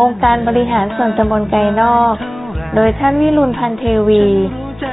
องค์การบริหารส่วนตำบลไกรนอก โดยท่านวิรุณพันเทวี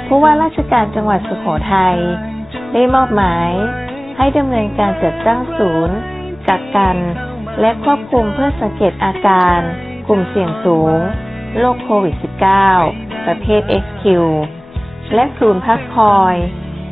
ผู้ว่าราชการจังหวัดสุโขทัย ได้มอบหมาย ให้ดำเนินการจัดตั้งศูนย์ กักกัน และควบคุมเพื่อสังเกตอาการ กลุ่มเสี่ยงสูง โรคโควิด -19 ประเภท XQ และศูนย์พักคอย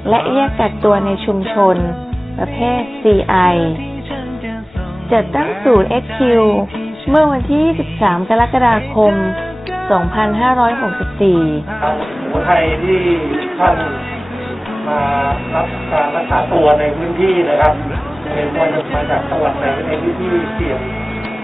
และแยกกักตัวในชุมชน ประเภท CI จัดตั้งศูนย์ XQ เมื่อวันที่ 23 กรกฎาคม 2564ทางสุโขทัยที่ท่านมารับการรักษาตัวในพื้นที่นะครับเป็นคนมาจากจังหวัดไหนในพื้นที่เสี่ยง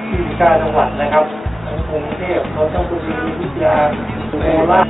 ที่กาจังหวัดนะครับทั้งกรุงเทพนนทบุรีอยุธยาโคราช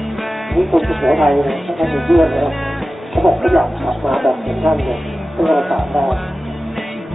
นี่คนสุโขทัยเนี่ยถ้าท่านมีเพื่อนนะครับเขาบอกเขาอยากกลับมาแบบของท่านเนี่ยก็รักษาได้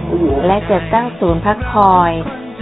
เขาอยู่และจัดตั้งศูนย์พักคอย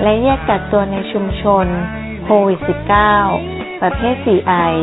และแยกกักตัวในชุมชนโควิด -19 ประเภท 4I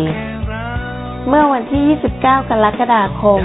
เมื่อวันที่ 29 กรกฎาคม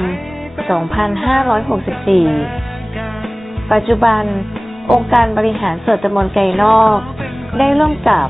2564 ปัจจุบัน องค์การบริหารส่วนตำบลไกรนอก ได้ร่วมกับ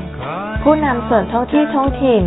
ผู้นำส่วนท้องที่ท้องถิ่น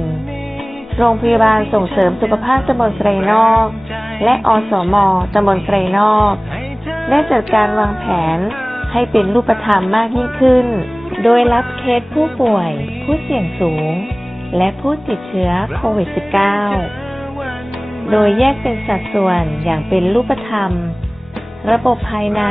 โรงพยาบาลส่งเสริมสุขภาพตำบลไกรนอก และอสมตำบลไกรนอก ได้จัดการวางแผนให้เป็นรูปธรรมมากยิ่งขึ้น โดยรับเคสผู้ป่วย ผู้เสี่ยงสูง และผู้ติดเชื้อโควิด -19 โดยแยกเป็นสัดส่วนอย่างเป็นรูปธรรม ระบบภายใน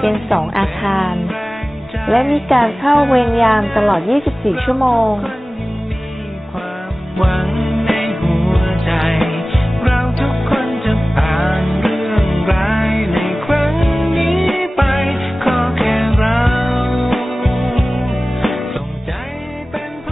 เป็นสองอาคาร และมีการเข้าเวรยามตลอด 24 ชั่วโมง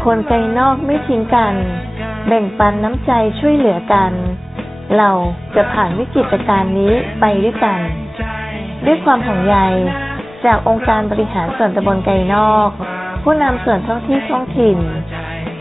เป็นคนใจนอกไม่ทิ้งกัน แบ่งปันน้ำใจช่วยเหลือกัน เราจะผ่านวิกฤตการณ์นี้ไปด้วยกัน ด้วยความห่วงใยจากองค์การบริหารส่วนตำบลไกรนอก ผู้นำส่วนท้องที่ท้องถิ่น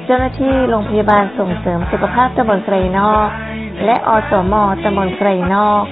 เจ้าหน้าที่โรงพยาบาลส่งเสริมสุขภาพตำบลไกรนอก และอสมตำบลไกรนอก